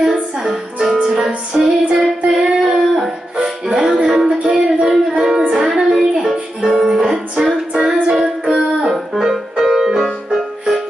울면서 저처럼 시작된 이런 한 바퀴를 돌며 받는 사람에게 행운을 갖췄다 줬고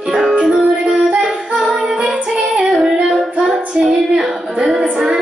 이렇게 노래가 돼 허연히 자기에 울려 퍼지며 모두가 사